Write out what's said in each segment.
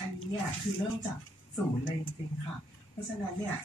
อันนี้เนี่ยคือเริ่มจากศูนย์เลยจริงๆค่ะ เพราะฉะนั้นเนี่ย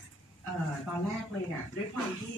ออตอนแรกเลยเนี่ยด้วยความที่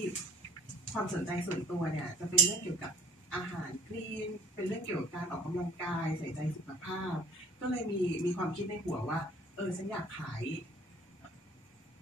ความสนใจส่วนตัวเนี่ยจะเป็นเรื่องเกี่ยวกับอาหารคลีน เป็นเรื่องเกี่ยวกับการออกกำลังกายใส่ใจสุขภาพ ก็เลยมีมีความคิดในหัวว่า เออฉันอยากขาย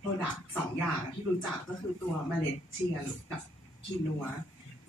โปรดักต์สองอย่างที่รู้จักก็คือตัวเมล็ดเชียร์กับคีนัว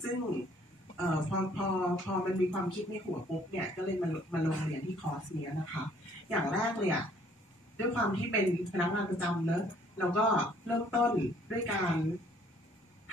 ซึ่ง เอ่อพอพอพอมันมีความคิดในหัวปุ๊บเนี่ยก็เลยมามาลงเรียนที่คอร์สเนี้ยนะคะ อย่างแรกเลยอะด้วยความที่เป็นพนักงานประจำเนอะเราก็เริ่มต้นด้วยการ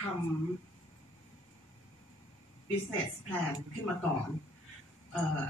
ทำ business plan ขึ้นมาก่อนเอ่อ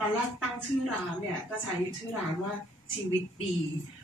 ตอนแรกตั้งชื่อร้านเนี่ยก็ใช้ชื่อร้านว่าชีวิตดี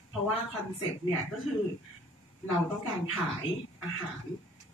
เพราะว่าคอนเซปต์เนี่ยก็คือเราต้องการขายอาหาร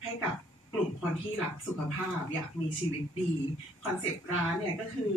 ให้กับ กลุ่มคนที่รักสุขภาพอยากมีชีวิตดีคอนเซปต์ร้านเนี่ยก็คือ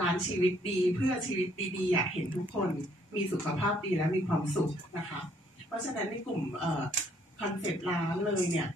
ร้านชีวิตดีเพื่อชีวิตดีๆอยากเห็นทุกคนมีสุขภาพดีและมีความสุขนะคะ เพราะฉะนั้นในกลุ่มคอนเซปต์ร้านเลยเนี่ย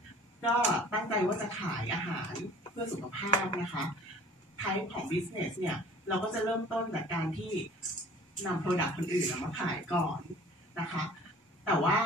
ก็ตั้งใจว่าจะขายอาหารเพื่อสุขภาพนะคะไทป์ของ business เนี่ยเราก็จะเริ่มต้นจากการที่นำ product คนอื่นมาขายก่อนนะคะ แต่ว่า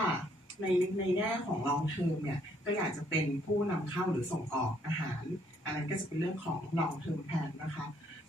ในในแง่ของ long term เนี่ยก็อยากจะเป็นผู้นำเข้าหรือส่งออกอาหาร อันนั้นก็จะเป็นเรื่องของ long term plan นะคะ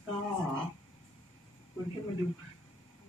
ก็คุณขึ้นมาดู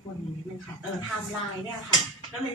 บนนี้นิดนึงค่ะเออไทม์ไลน์เนี่ยค่ะก็เลย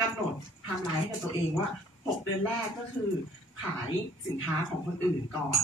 กำหนดไทม์ไลน์ให้กับตัวเองว่า 6 เดือนแรกก็คือขายสินค้าของคนอื่นก่อน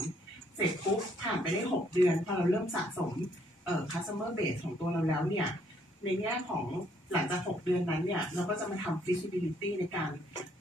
เสร็จปุ๊บผ่านไปได้ 6 เดือนพอเราเริ่มสะสมเอ่อ customer base ของตัวเราแล้วเนี่ย ในแง่ของ หลังจาก 6 เดือนนั้นเนี่ยเราก็จะมาทำ feasibility ในการ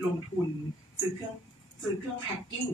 ลงทุนซื้อเครื่องซื้อเครื่อง packing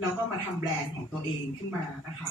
แล้วก็มาทำแบรนด์ของตัวเองขึ้นมานะคะ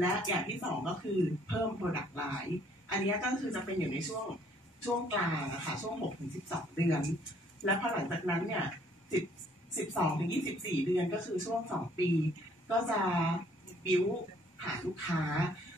และอย่างที่สองก็คือเพิ่ม product line อันนี้ก็คือจะเป็นอยู่ในช่วงช่วงกลางอะค่ะช่วง6ถึง12 เดือน แล้วพอหลังจากนั้นเนี่ย10 12ถึง24 เดือนก็คือช่วง 2 ปี ก็จะบิวหาลูกค้า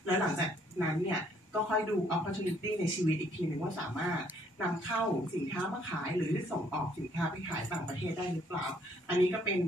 แล้วหลังจากนั้นเนี่ย ก็ค่อยดู opportunity ในชีวิตอีกทีหนึ่งว่าสามารถนำเข้าสินค้ามาขายหรือส่งออกสินค้าไปขายต่างประเทศได้หรือเปล่า อันนี้ก็เป็น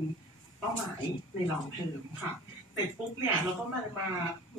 เป้าหมายใน long term ค่ะ เสร็จปุ๊บเนี่ยเราก็มามา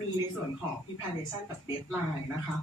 มีในส่วนของ preparation กับ deadline นะคะ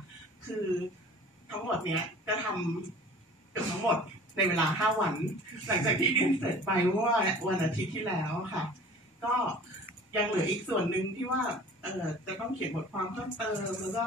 คือทั้งหมดเนี้ยก็ทำเกือบทั้งหมดในเวลา5วัน หลังจากที่เรียนเสร็จไปเมื่อวันอาทิตย์ที่แล้วค่ะ ก็ยังเหลืออีกส่วนหนึ่งที่ว่าเออจะต้องเขียนบทความเพิ่มเติมแล้วก็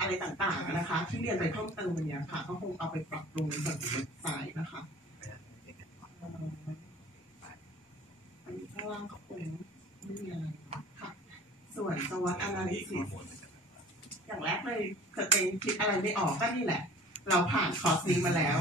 อะไรต่างๆนะคะ ที่เรียนไปเพิ่มเติมวันนี้ค่ะก็คงเอาไปปรับปรุงในส่วนของเว็บไซต์นะคะอันนี้ข้างล่างก็คงไม่มีอะไรค่ะ ส่วนสวัสด analysis อย่างแรกเลยสเต็งคิดอะไรไม่ออกก็นี่แหละ เราผ่านคอร์สนี้มาแล้ว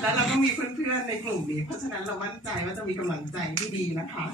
แล้วเราก็มีเพื่อนๆในกลุ่มนี้ เพราะฉะนั้นเรามั่นใจว่าจะมีกำลังใจที่ดีนะคะ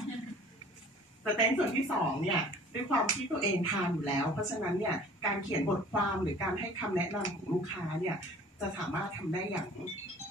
สเต็งส่วนที่สองเนี่ย ด้วยความที่ตัวเองทานอยู่แล้ว เพราะฉะนั้นเนี่ยการเขียนบทความหรือการให้คำแนะนำของลูกค้าเนี่ยจะสามารถทำได้อย่าง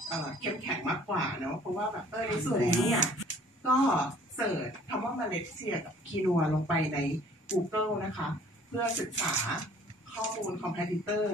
เอ่อเข้มแข็งมากกว่าเนาะเพราะว่าแบบเออในส่วนนี้เนี่ยก็เสิร์ชคำว่าเมล็ดเชียกับคีนัวลงไปใน Google นะคะ เพื่อศึกษาข้อมูล competitor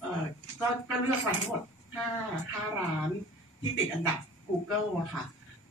เอ่อก็ก็เลือกมาทั้งหมดห้าห้าร้านที่ติดอันดับ Google อะค่ะ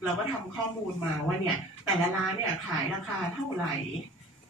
เราก็ทำข้อมูลมาว่าเนี่ย แต่ละร้านเนี่ยขายราคาเท่าไหร่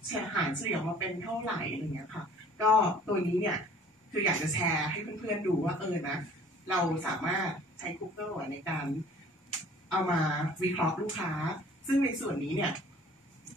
เสียหารเฉลี่ยมาเป็นเท่าไหร่อะไรเงี้ยค่ะ ก็ตัวนี้เนี่ยคืออยากจะแชร์ให้เพื่อนๆดูว่าเออนะ เราสามารถใช้ Google ในการเอามาวิเคราะห์ลูกค้า ซึ่งในส่วนนี้เนี่ย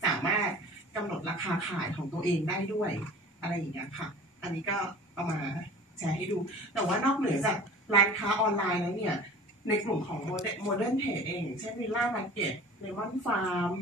สามารถกำหนดราคาขายของตัวเองได้ด้วยอะไรอย่างเงี้ยค่ะ อันนี้ก็เอามาแชร์ให้ดู แต่ว่านอกเหนือจากร้านค้าออนไลน์แล้วเนี่ย ในกลุ่มของโมเดิร์นเทรดเองอย่างเช่นวิลล่ามาร์เก็ตเลมอนฟาร์ม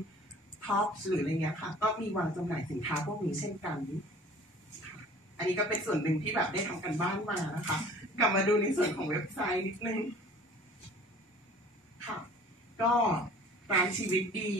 ท็อปหรืออะไรเงี้ยค่ะ ก็มีวางจำหน่ายสินค้าพวกนี้เช่นกันค่ะอันนี้ก็เป็นส่วนหนึ่งที่แบบได้ทำกันบ้านมานะคะ กลับมาดูในส่วนของเว็บไซต์นิดนึง ค่ะ ก็ร้านชีวิตดี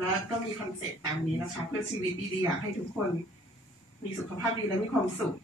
แล้วก็มีคอนเซ็ปต์ตามนี้นะคะ เพื่อชีวิตดีๆอยากให้ทุกคนมีสุขภาพดีและมีความสุข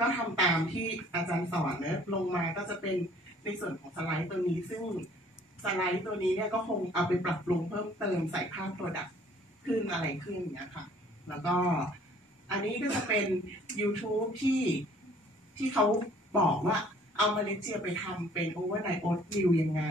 ก็ทำตามที่อาจารย์สอนเนะลงมาก็จะเป็นในส่วนของสไลด์ตัวนี้ซึ่ง สไลด์ตัวนี้เนี่ยก็คงเอาไปปรับปรุงเพิ่มเติมใส่ภาพโปรดักต์ขึ้นอะไรขึ้นอย่างเงี้ยค่ะ แล้วก็อันนี้ก็จะเป็น YouTube ที่ที่เขาบอกว่าเอาเมาเลเซียไปทำเป็นโอเวอร์ไนท์โอ๊ตมิลยังไง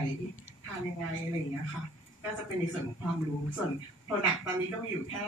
ทานยังไงอะไรอย่างเงี้ยค่ะ ก็จะเป็นในส่วนของความรู้ส่วน Product ตอนนี้ก็มีอยู่แค่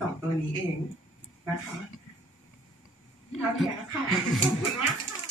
สองตัวนี้เองนะคะเท่านี้ค่ะขอบคุณมากค่ะ